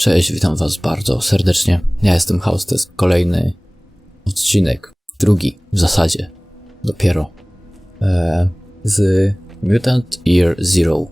Cześć, witam was bardzo serdecznie. Ja jestem House, to jest kolejny odcinek, drugi w zasadzie, dopiero, e, z Mutant Year Zero.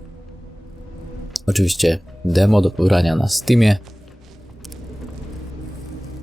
Oczywiście demo do pobrania na Steamie.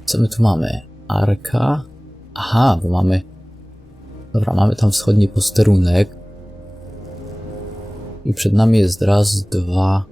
Co my tu mamy? Arka? Aha, bo mamy... Dobra, mamy tam wschodni posterunek. I przed nami jest raz, dwa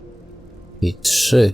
i trzy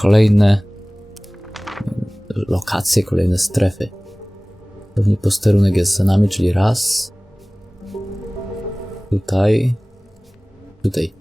kolejne lokacje, kolejne strefy. Pewnie posterunek jest za nami, czyli raz. Tutaj. Tutaj.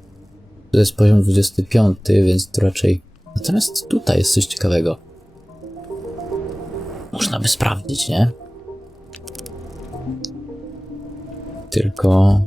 To jest poziom 25, więc to raczej. Natomiast tutaj jest coś ciekawego. Można by sprawdzić, nie? Tylko.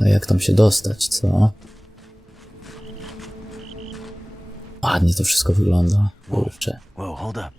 No jak tam się dostać, co? Ładnie to wszystko wygląda. Kurczę. Whoa, hold up.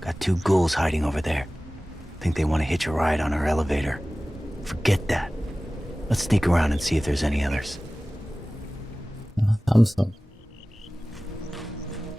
Got two ghouls hiding over there. Think they want to hitch a ride on our elevator. Forget that. Let's sneak around and see if there's any others. No, tam są.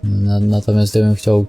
Na, natomiast ja bym chciał...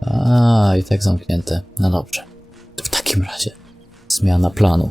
A, i tak zamknięte. No dobrze. W takim razie. Zmiana planu.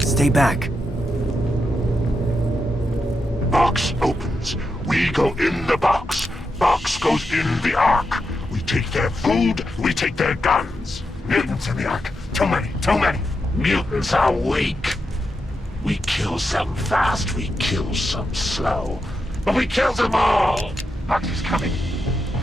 Stay back. Box opens. We go in the box. Box goes in the ark. We take their food. We take their guns. Mutants in the ark. Too many. Too many. Mutants are weak. We kill some fast. We kill some slow. But we kill them all. Is coming.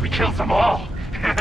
We kill them all.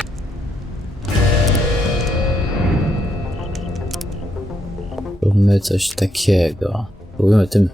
Róbmy coś takiego. Próbujmy tym.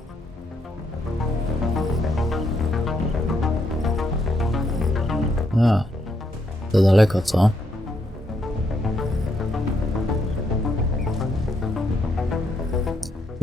A, za daleko, co?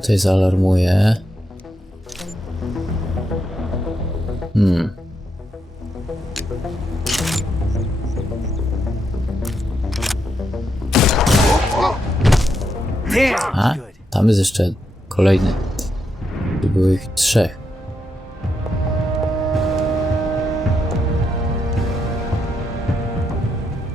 Tutaj zaalarmuję. Hmm. A, tam jest jeszcze kolejny. Tu było ich trzech.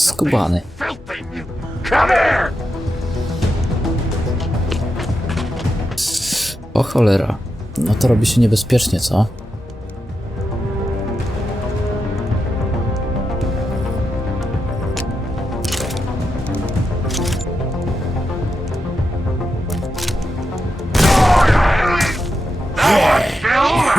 Skubany. O cholera. No to robi się niebezpiecznie, co?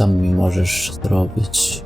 Tam mi możesz zrobić?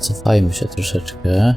Cofajmy się troszeczkę.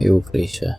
I ukryj się.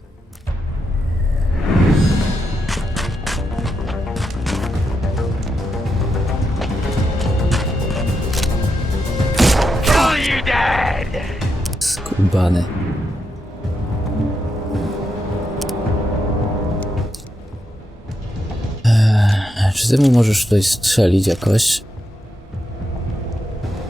Skubany. Eee, czy ty mu możesz tutaj strzelić jakoś?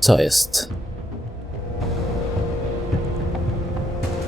Co jest?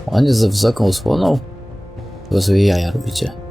On jest za wysoką osłoną? Chyba sobie jaja robicie.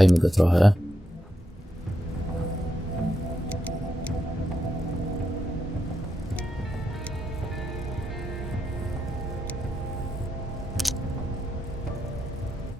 Wycofajmy go trochę.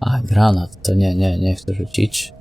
A, granat. To nie, nie, nie chcę rzucić.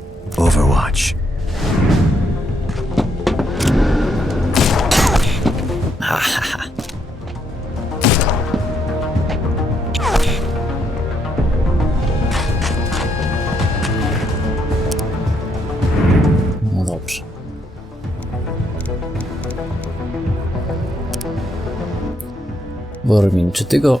Bormin, czy ty go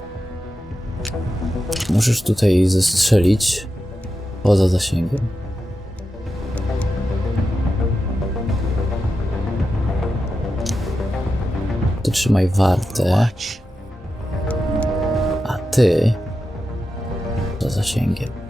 możesz tutaj zestrzelić poza zasięgiem? Ty trzymaj wartę, a ty za zasięgiem.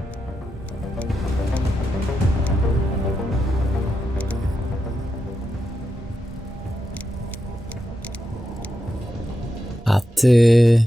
Ty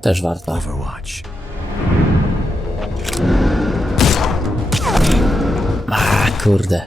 też warta. Overwatch. A kurde.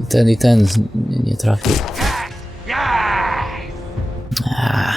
I ten i ten nie, nie trafił. A.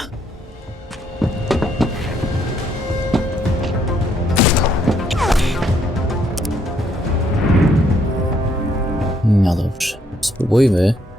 No dobrze. Spróbujmy.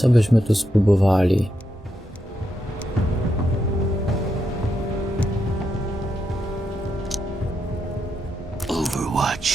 Co byśmy tu spróbowali? Overwatch.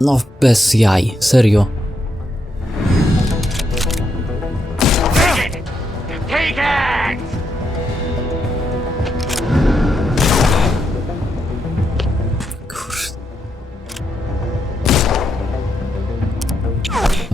No bez jaj, serio.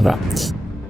Dobra.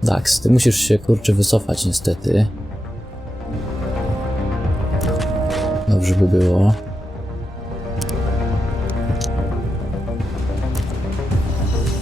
Dax, ty musisz się kurczę wycofać niestety. Dobrze by było.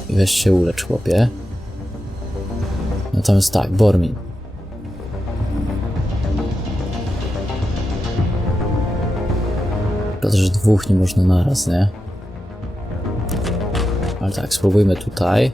I weź się ulecz, chłopie. Natomiast tak, Bormin. Szkoda, że dwóch nie można naraz, nie? Ale tak, spróbujmy tutaj.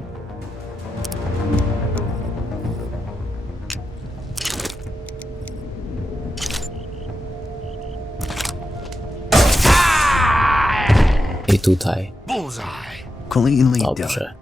Tutaj. Dobrze.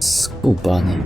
Skubany.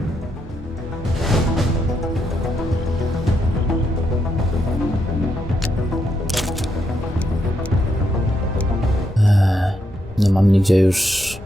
Eee, nie mam nigdzie już.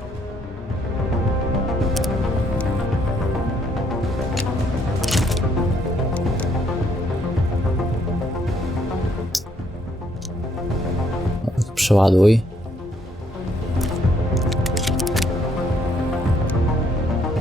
Przeładuj.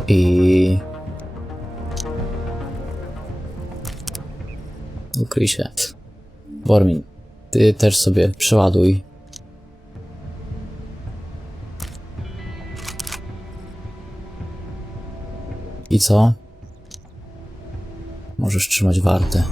I... Ukryj się. Bormin, ty też sobie przeładuj. I co? Możesz trzymać wartę.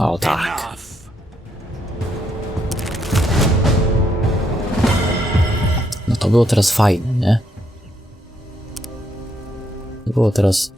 O tak. No to było teraz fajne, nie? To było teraz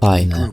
fajne.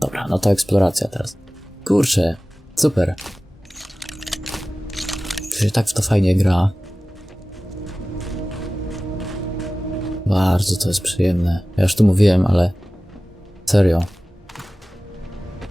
Dobra, no to eksploracja teraz. Kurczę, super. Się tak w to fajnie gra. Bardzo to jest przyjemne. Ja już tu mówiłem, ale serio.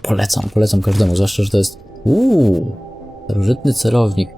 Polecam, polecam każdemu, zwłaszcza, że to jest uuu, starożytny celownik.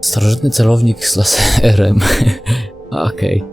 Starożytny celownik z laserem. Okej.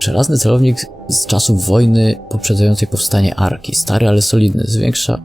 Żelazny celownik z czasów wojny poprzedzającej powstanie Arki. Stary, ale solidny. Zwiększa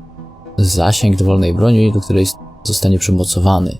zasięg dowolnej broni, do której zostanie przymocowany.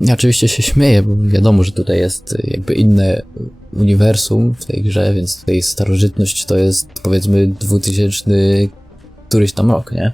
Ja oczywiście się śmieję, bo wiadomo, że tutaj jest jakby inne uniwersum w tej grze, więc tutaj starożytność to jest powiedzmy 2000 któryś tam rok, nie?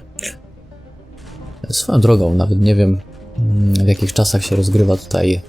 Swoją drogą, nawet nie wiem mm, w jakich czasach się rozgrywa tutaj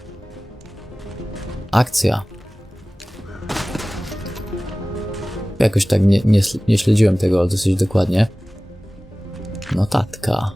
akcja. Jakoś tak nie, nie, nie śledziłem tego dosyć dokładnie. Notatka.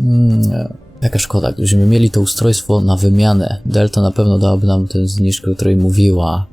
Mm, e, jaka szkoda, gdybyśmy mieli to ustrojstwo na wymianę. Delta na pewno dałaby nam tę zniżkę, o której mówiła.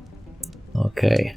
Okej.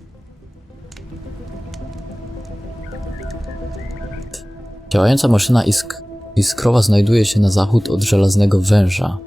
Działająca maszyna isk iskrowa znajduje się na zachód od żelaznego węża.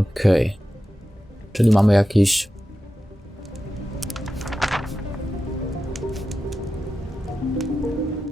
Okej. Czyli mamy jakiś.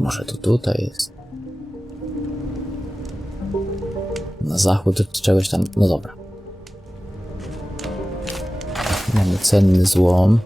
Może to tutaj jest. Na zachód od czegoś tam. No dobra. Mamy cenny złom.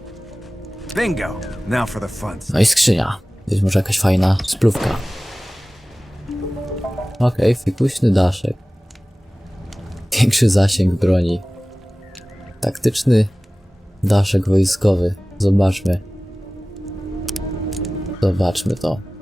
Bingo! Now for the fun. No i skrzynia. Być może jakaś fajna splówka. Okej, fikuśny daszek. Większy zasięg broni. Taktyczny daszek wojskowy. Zobaczmy. Zobaczmy to.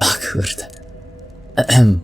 A kurde. Ehem.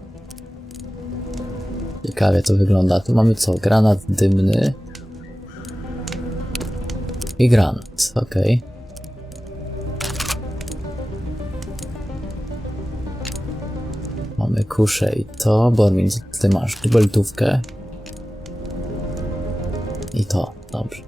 Ciekawie to wygląda. Tu mamy co? Granat dymny. I granat, okej. Mamy kuszę i to. Bormin, ty masz dubeltówkę. I to, dobrze.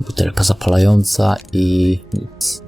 Butelka zapalająca i nic.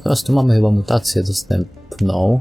Natomiast tu mamy chyba mutację dostępną.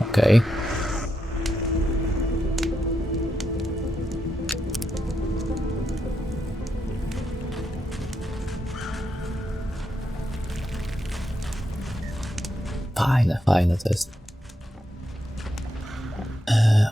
Okej. Fajne,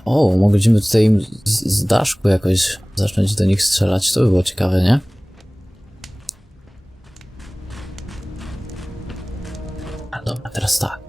o, mogliśmy tutaj z, z daszku jakoś zacząć do nich strzelać. To by było ciekawe, nie? A dobra, teraz tak.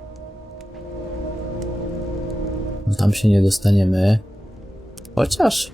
No Tam się nie dostaniemy. Chociaż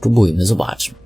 próbujmy, zobaczmy.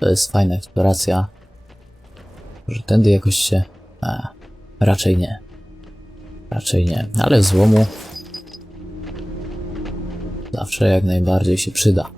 To jest fajna eksploracja. Może tędy jakoś się... A, raczej nie. Raczej nie. Ale złomu zawsze jak najbardziej się przyda.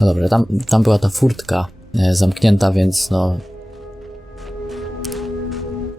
No dobrze, tam, tam była ta furtka e, zamknięta, więc no...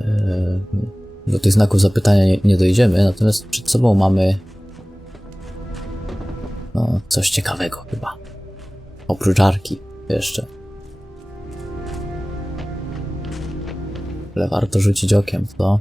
E, do tych znaków zapytania nie, nie dojdziemy, natomiast przed sobą mamy no, coś ciekawego chyba. Oprócz arki jeszcze. Ale warto rzucić okiem to.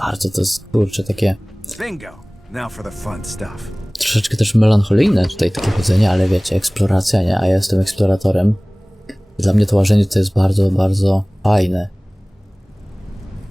Bardzo to jest, kurczę, takie troszeczkę też melancholijne tutaj takie chodzenie, ale wiecie, eksploracja, nie? A ja jestem eksploratorem. Dla mnie to łażenie to jest bardzo, bardzo fajne.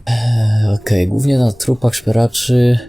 Eee, Okej, głównie na trupach szperaczy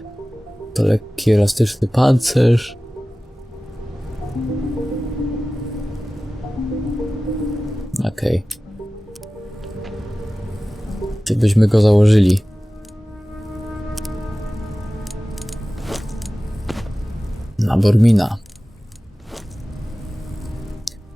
to lekki, elastyczny pancerz. Okej. Czy byśmy go założyli? Na Bormina.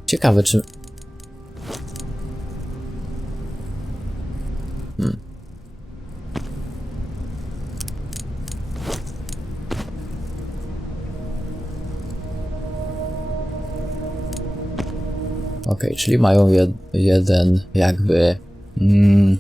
Ciekawe, czy. Hmm. Okej, czyli mają jed, jeden jakby. Mm,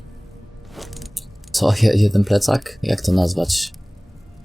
co? Je, jeden plecak? Jak to nazwać?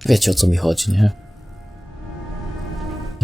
Wiecie o co mi chodzi, nie?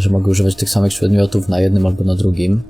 Że mogę używać tych samych przedmiotów na jednym albo na drugim.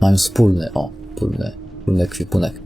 Mają wspólny, o, wspólny, wspólny ekwipunek.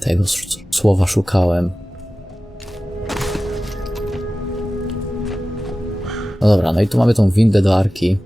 Tego słowa szukałem. No dobra, no i tu mamy tą windę do arki.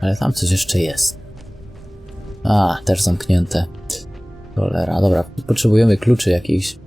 Ale tam coś jeszcze jest. A, też zamknięte. Cholera, dobra, potrzebujemy kluczy jakichś.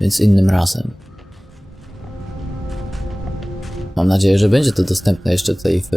Więc innym razem. Mam nadzieję, że będzie to dostępne jeszcze tutaj w,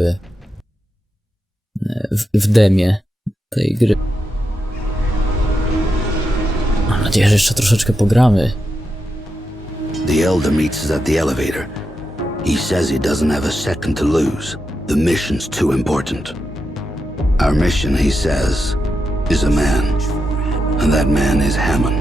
w, w demie tej gry. Mam nadzieję, że jeszcze troszeczkę pogramy. The Elder meets us at the elevator. He says he doesn't have a second to lose. The mission's too important. Our mission, he says, is a man. And that man is Hammond.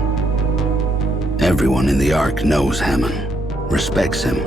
Everyone in the Ark knows Hammond, respects him.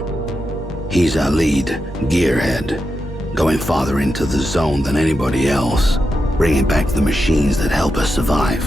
He's our lead, gearhead, going farther into the zone than anybody else, bringing back the machines that help us survive.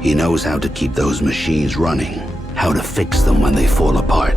He knows how to keep those machines running, how to fix them when they fall apart.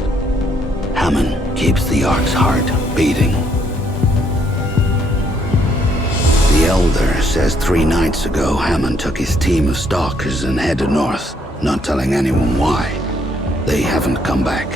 Hammond keeps the Ark's heart beating. The Elder says three nights ago Hammond took his team of stalkers and headed north, not telling anyone why. They haven't come back.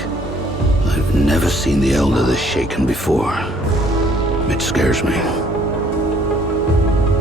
I've never seen the Elder this shaken before. It scares me.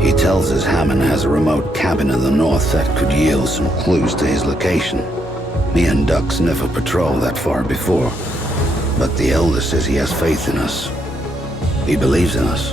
He tells us Hammond has a remote cabin in the north that could yield some clues to his location. Me and Ducks never patrolled that far before, but the Elder says he has faith in us. He believes in us.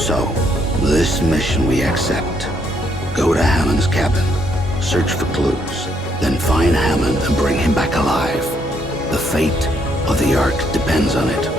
So, this mission we accept. Go to Hammond's cabin, search for clues, then find Hammond and bring him back alive. The fate of the Ark depends on it.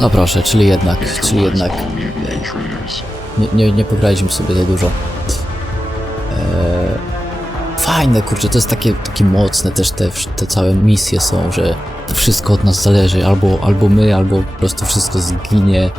No proszę, czyli jednak, czyli jednak nie, nie, nie pograliśmy sobie za dużo. Fajne, kurczę, to jest takie, takie mocne też te, te całe misje są, że to wszystko od nas zależy, albo, albo my, albo po prostu wszystko zginie.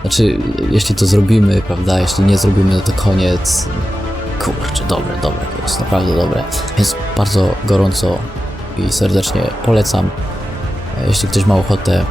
Znaczy, jeśli to zrobimy, prawda, jeśli nie zrobimy, no to koniec. Kurczę, dobre, dobre, to jest naprawdę dobre. Więc bardzo gorąco i serdecznie polecam. E, Jeśli ktoś ma ochotę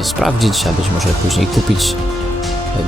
e, sprawdzić, a być może później kupić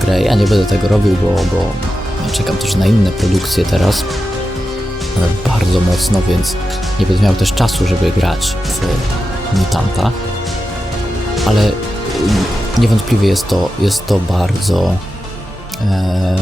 grę. Ja nie będę tego robił, bo, bo czekam też na inne produkcje teraz. Bardzo mocno, więc nie będę miał też czasu, żeby grać w Mutanta. Ale niewątpliwie jest to, jest to bardzo. E,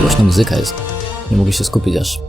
głośna muzyka jest. Nie mogę się skupić aż.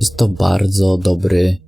Jest to bardzo dobry.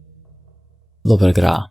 Dobra gra.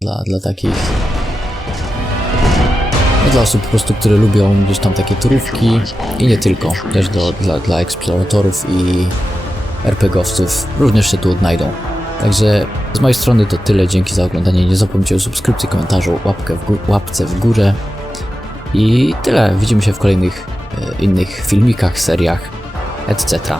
Dla, dla takich dla osób po prostu, które lubią gdzieś tam takie turówki i nie tylko, też do, dla, dla eksploratorów i RPGowców również się tu odnajdą. Także z mojej strony to tyle, dzięki za oglądanie, nie zapomnijcie o subskrypcji, komentarzu, łapkę w łapce w górę i tyle, widzimy się w kolejnych e, innych filmikach, seriach, etc.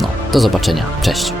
No, do zobaczenia, cześć.